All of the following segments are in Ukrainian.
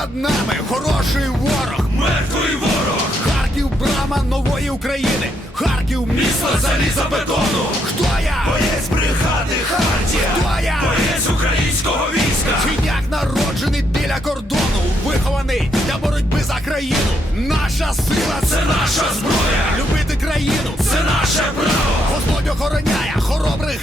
над нами хороший ворог, Мертвий ворог, Харків, брама нової України, Харків, місто залізобетону, Хто я? боєць бригади Хартія, Хто я? боєць українського війська, Чиняк народжений біля кордону, вихований для боротьби за країну. Наша сила це наша зброя, любити країну. це наше право, Господь охороняє хоробрих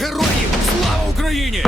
героїв. Слава Україні!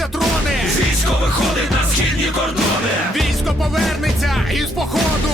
Імперії, дрони. Військо виходить на східні кордони, Військо повернеться із походу.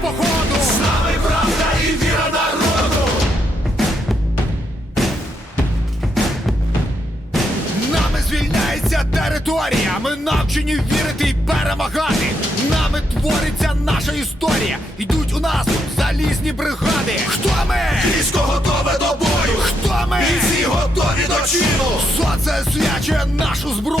Звільняється територія. Ми навчені вірити і перемагати. Нами твориться наша історія. Йдуть у нас залізні бригади. Хто ми? Військо готове до бою, Хто ми? бійці готові до чину. Сонце свячує нашу зброю.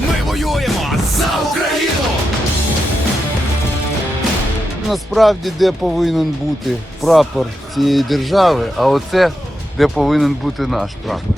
Ми воюємо За Україну! Насправді, де повинен бути прапор цієї держави, а оце де повинен бути наш прапор.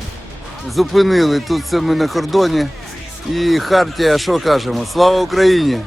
Зупинили тут це ми на кордоні. І Хартія, що кажемо? Слава Україні!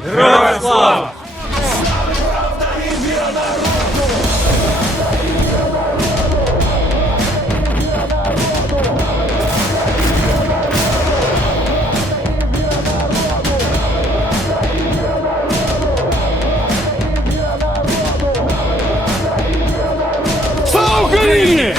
Слава Україні!